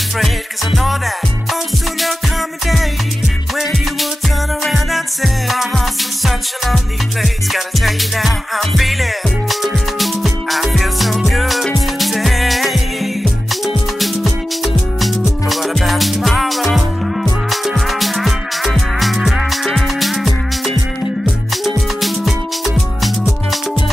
afraid, cause I know that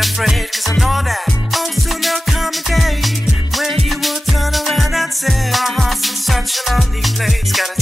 afraid, cause I know that. Oh, soon there'll come a day when you will turn around and say, My heart's in such a lonely place. Gotta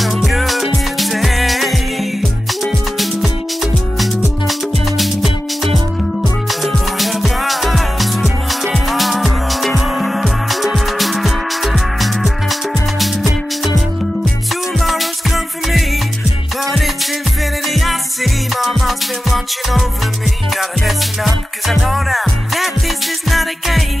been watching over me. Gotta listen up, cause I know now that this is not a game.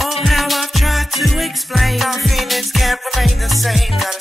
Oh, how I've tried to explain. My feelings can't remain the same. Gotta